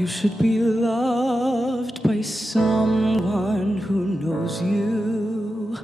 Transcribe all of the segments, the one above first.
You should be loved by someone who knows you,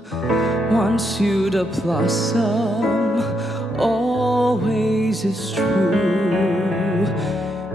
wants you to blossom, always is true.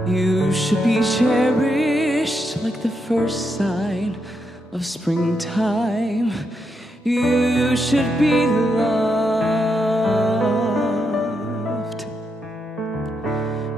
You should be cherished like the first sign of springtime. You should be loved.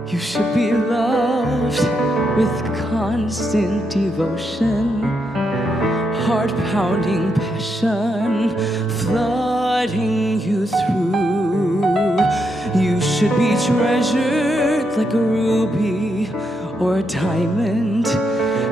You should be loved with constant devotion, heart pounding passion, flooding you through. You should be treasured like a ruby or a diamond.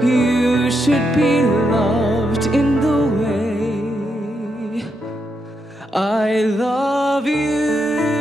You should be loved in the way I love you.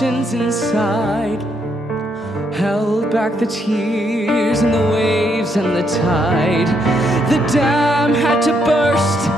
Oceans inside, held back the tears and the waves and the tide. The dam had to burst,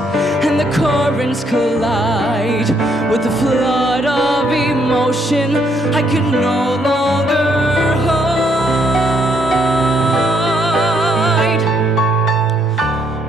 and the currents collide with the flood of emotion I could no longer hide.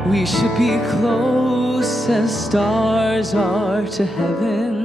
We should be close as stars are to heaven,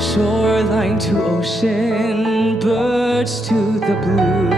shoreline to ocean, birds to the blue.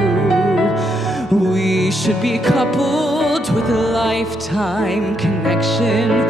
We should be coupled with a lifetime connection.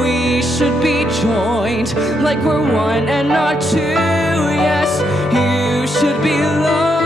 We should be joined like we're one and not two. Yes, you should be loved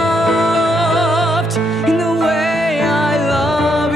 in the way I love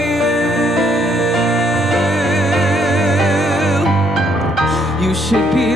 you. You should be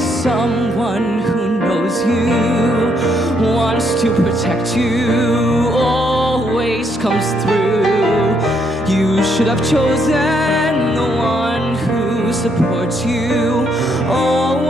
someone who knows you, wants to protect you, always comes through. You should have chosen the one who supports you, always.